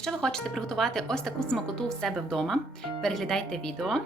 Якщо ви хочете приготувати ось таку смакоту в себе вдома, переглядайте відео.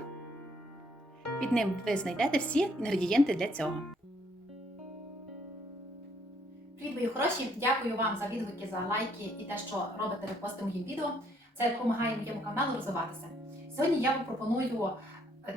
Під ним ви знайдете всі інгредієнти для цього. Привіт, мої хороші! Дякую вам за відгуки, за лайки і те, що робите репости моїм відео. Це допомагає моєму каналу розвиватися. Сьогодні я вам пропоную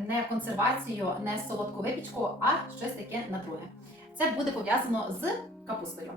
не консервацію, не солодку випічку, а щось таке на друге. Це буде пов'язано з капустою.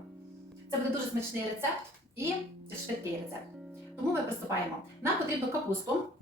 Це буде дуже смачний рецепт і швидкий рецепт. Тому ми приступаємо. Нам потрібно капусту,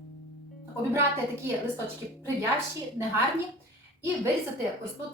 обібрати такі листочки прив'явші, негарні, і вирізати ось тут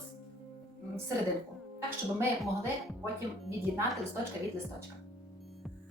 серединку, так, щоб ми могли потім від'єднати листочка від листочка.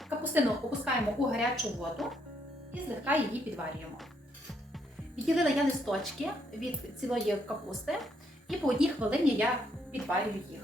Капустину опускаємо у гарячу воду і злегка її підварюємо. Відділила я листочки від цілої капусти, і по одній хвилині я підварюю їх.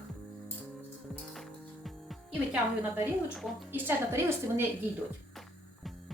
І витягую на тарілочку. І ще на тарілочці вони дійдуть.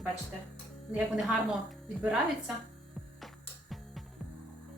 Бачите, як вони гарно відбираються.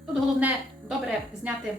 Тут головне добре зняти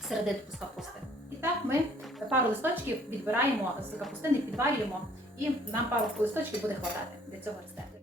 серединку з капусти. І так ми пару листочків відбираємо з капустини, підварюємо, і нам пару листочків буде хватати для цього рецепту.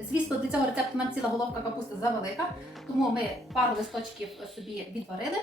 Звісно, для цього рецепту нам ціла головка капусти завелика, тому ми пару листочків собі відварили.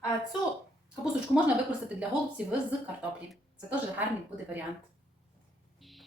А цю капусточку можна використати для голубців з картоплі. Це теж гарний буде варіант.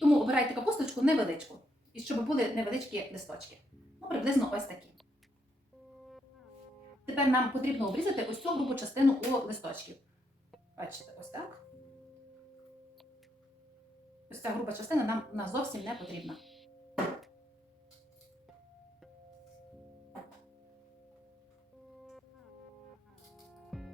Тому обирайте капусточку невеличку, і щоб були невеличкі листочки. Ну, приблизно ось такі. Тепер нам потрібно обрізати ось цю грубу частину у листочків. Бачите, ось так. Ось ця груба частина нам, зовсім не потрібна.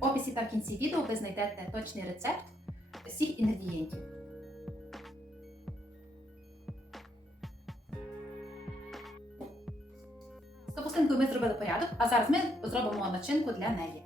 Описі та в кінці відео ви знайдете точний рецепт всіх інгредієнтів. З капустинкою ми зробили порядок, а зараз ми зробимо начинку для неї.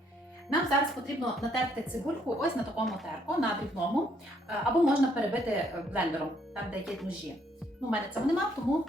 Нам зараз потрібно натерти цибульку ось на такому терку, на дрібному, е, або можна перебити е, блендером, там де є ножі. Ну, у мене цього немає, тому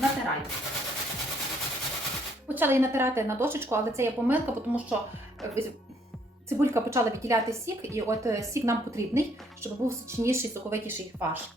натираю. Почала її натирати на дошечку, але це є помилка, тому що е, цибулька почала відділяти сік, і от е, сік нам потрібний, щоб був сочніший, соковитіший фарш.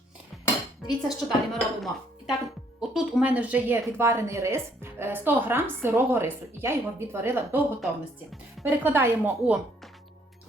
Дивіться, що далі ми робимо. І так, отут у мене вже є відварений рис, е, 100 грам сирого рису, і я його відварила до готовності. Перекладаємо у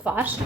фарш.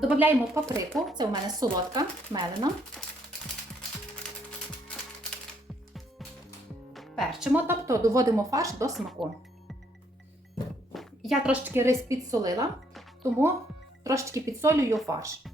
Додаємо паприку, це у мене солодка, мелена. Перчимо, тобто доводимо фарш до смаку. Я трошечки рис підсолила, тому трошечки підсолюю фарш.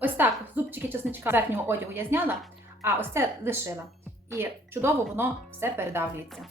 Ось так зубчики чесничка верхнього одягу я зняла, а ось це лишила. І чудово воно все передавлюється.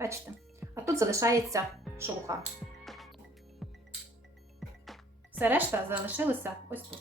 Бачите? А тут залишається шелуха. Все решта залишилося ось тут.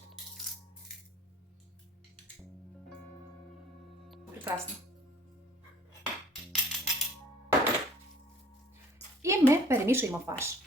Прекрасно. І ми перемішуємо фарш.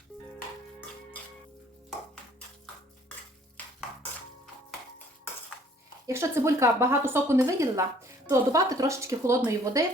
Якщо цибулька багато соку не виділила, то додати трошечки холодної води,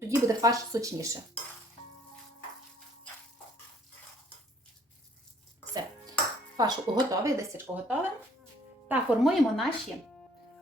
тоді буде фарш сочніше. Фарш готовий, листячко готове. Та формуємо наші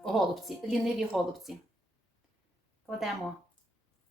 голубці, ліниві голубці. Кладемо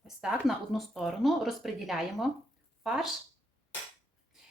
ось так на одну сторону, розподіляємо фарш.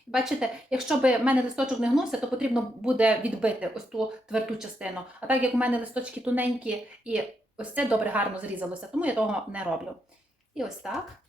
Бачите, якщо б в мене листочок не гнувся, то потрібно буде відбити ось ту тверду частину. А так як у мене листочки тоненькі і ось це добре гарно зрізалося, тому я того не роблю. І ось так.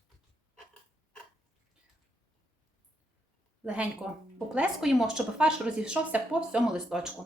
Легенько поплескуємо, щоб фарш розійшовся по всьому листочку.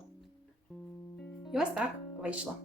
І ось так вийшло.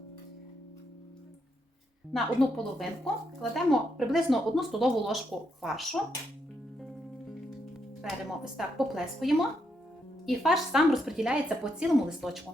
на одну половинку кладемо приблизно одну столову ложку фаршу. Беремо ось так, поплескуємо, і фарш сам розподіляється по цілому листочку.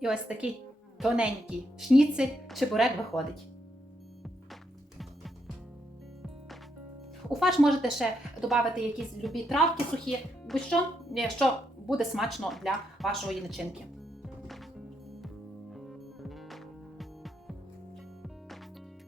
І ось такий тоненький шніцель чебурек виходить. У фарш можете ще додати якісь любі травки сухі, будь-що, якщо буде смачно для вашої начинки.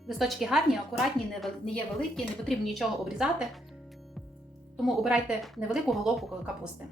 Листочки гарні, акуратні, не є великі, не потрібно нічого обрізати. Тому обирайте невелику головку капусти.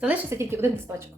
Залишився тільки один листочок.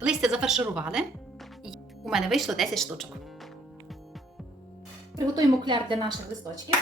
Листя зафарширували. І у мене вийшло 10 штучок. Приготуємо кляр для наших листочків.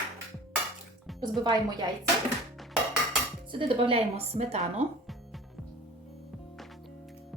Розбиваємо яйця. Сюди додаємо сметану.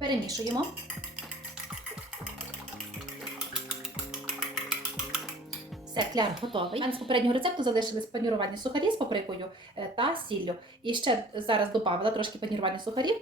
Перемішуємо. Все, кляр готовий. У мене з попереднього рецепту залишились панірувальні сухарі з паприкою е, та сіллю. І ще зараз додавала трошки панірувальних сухарів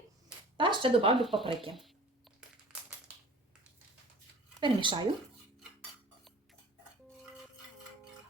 та ще додавлю паприки. Перемішаю.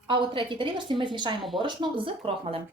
А у третій тарілочці ми змішаємо борошно з крохмалем.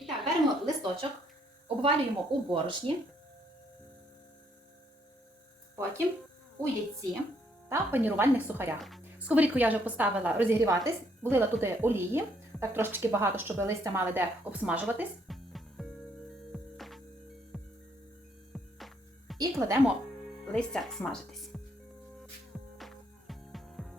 І так, беремо листочок, обвалюємо у борошні, потім у яйці та панірувальних сухарях. Сковорідку я вже поставила розігріватись, влила туди олії, так трошечки багато, щоб листя мали де обсмажуватись. І кладемо листя смажитись.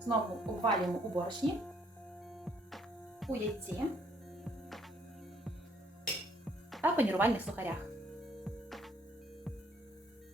Знову обвалюємо у борошні, у яйці та панірувальних сухарях.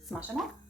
Смажимо.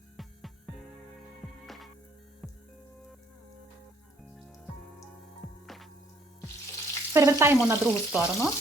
Перевертаємо на другу сторону.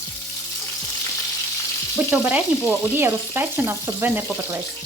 Будьте обережні, бо олія розпечена, щоб ви не попеклись.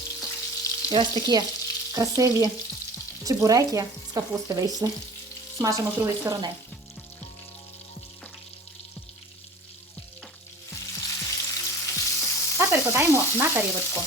І ось такі красиві чебуреки з капусти вийшли. Смажимо з другої сторони. Та перекладаємо на тарілочку.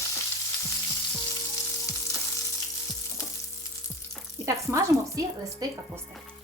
І так смажимо всі листи капусти.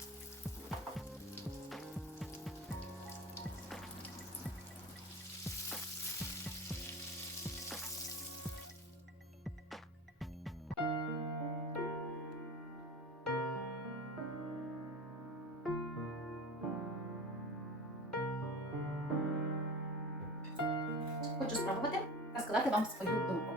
Хочу спробувати та сказати вам свою думку.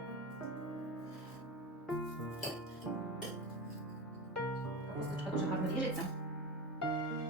Капусточка дуже гарно ріжеться.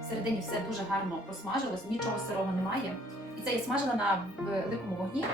Всередині все дуже гарно просмажилось, нічого сирого немає. І це я смажила на великому вогні.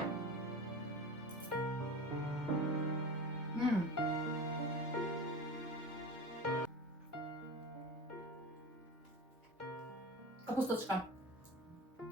Капусточка.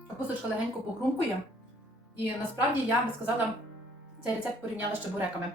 Капусточка легенько похрумкує. І насправді я би сказала, цей рецепт порівняла з чебуреками.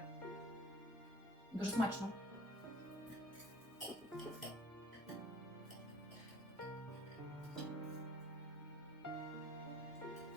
Дуже смачно.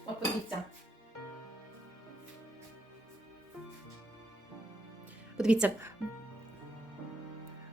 От подивіться. Подивіться.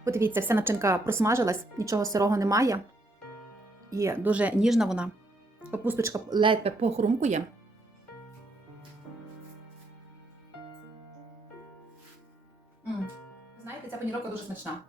Подивіться, вся начинка просмажилась, нічого сирого немає. І дуже ніжна вона. Капусточка ледве похрумкує. Смачна.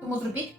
Тому зробіть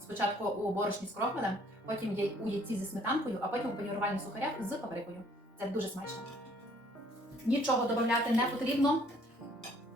спочатку у борошні з крохмалем, потім у яйці зі сметанкою, а потім у панірувальних сухарях з паприкою. Це дуже смачно. Нічого додати не потрібно.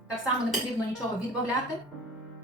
Так само не потрібно нічого відбавляти.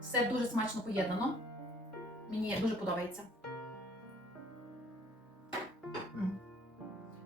Все дуже смачно поєднано. Мені дуже подобається.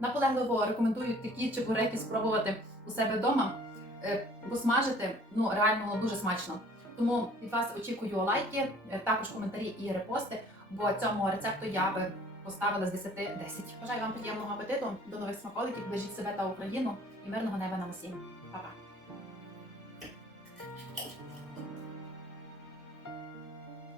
Наполегливо рекомендую такі чебуреки спробувати у себе вдома. Е, посмажити, ну реально воно дуже смачно. Тому від вас очікую лайки, е, також коментарі і репости, бо цьому рецепту я би поставила з 10 10. Бажаю вам приємного апетиту, до нових смаколиків, бережіть себе та Україну і мирного неба нам усім. Па-па.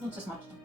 Ну, це смачно.